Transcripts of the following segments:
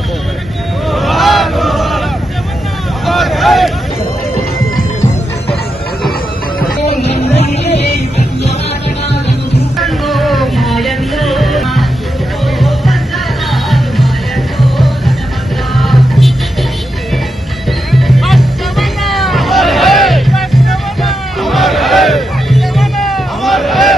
ਮੁਰਦਾਬਾਦ ਮੁਰਦਾਬਾਦ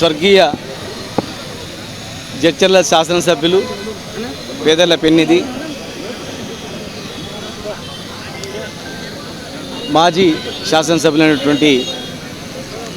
స్వర్గీయ జడ్చర్ల శాసనసభ్యులు పేదల పెన్నిధి మాజీ శాసనసభ్యులైనటువంటి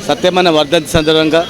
సత్యమన్న వర్ధంతి సందర్భంగా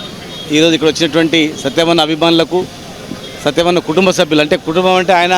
ఈరోజు ఇక్కడ వచ్చినటువంటి సత్యమన్న అభిమానులకు సత్యమన్న కుటుంబ సభ్యులు అంటే కుటుంబం అంటే ఆయన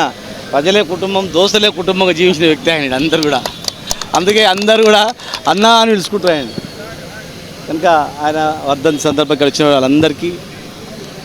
ప్రజలే కుటుంబం దోస్తులే కుటుంబంగా జీవించిన వ్యక్తి ఆయన అందరు కూడా. అందుకే అందరూ కూడా అన్నా అని పిలుచుకుంటారు ఆయన. కనుక ఆయన వర్ధంతి సందర్భంగా గడిచిన వచ్చిన వాళ్ళందరికీ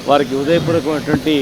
వారికి ఉదయపూర్వకమైనటువంటి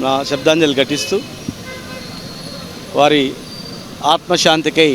నా శబ్దాంజలి ఘటిస్తూ వారి ఆత్మశాంతికై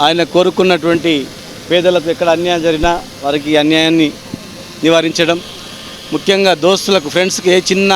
ఆయన కోరుకున్నటువంటి పేదలకు ఎక్కడ అన్యాయం జరిగినా వారికి అన్యాయాన్ని నివారించడం. ముఖ్యంగా దోస్తులకు ఫ్రెండ్స్కి ఏ చిన్న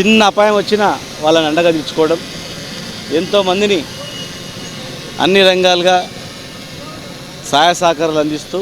చిన్న అపాయం వచ్చినా వాళ్ళని అండగా తీర్చుకోవడం. ఎంతోమందిని అన్ని రంగాలుగా సహాయ సహకారాలు అందిస్తూ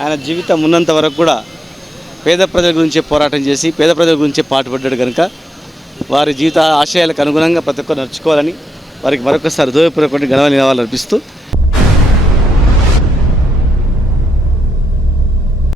ఆయన జీవితం ఉన్నంత వరకు కూడా పేద ప్రజల గురించే పోరాటం చేసి పేద ప్రజల గురించే పాటుపడ్డాడు కనుక వారి జీవిత ఆశయాలకు అనుగుణంగా ప్రతి ఒక్కరు నడుచుకోవాలని వారికి మరొకసారి హృదయపూర్వక గణవ నిలవాలని అర్పిస్తూ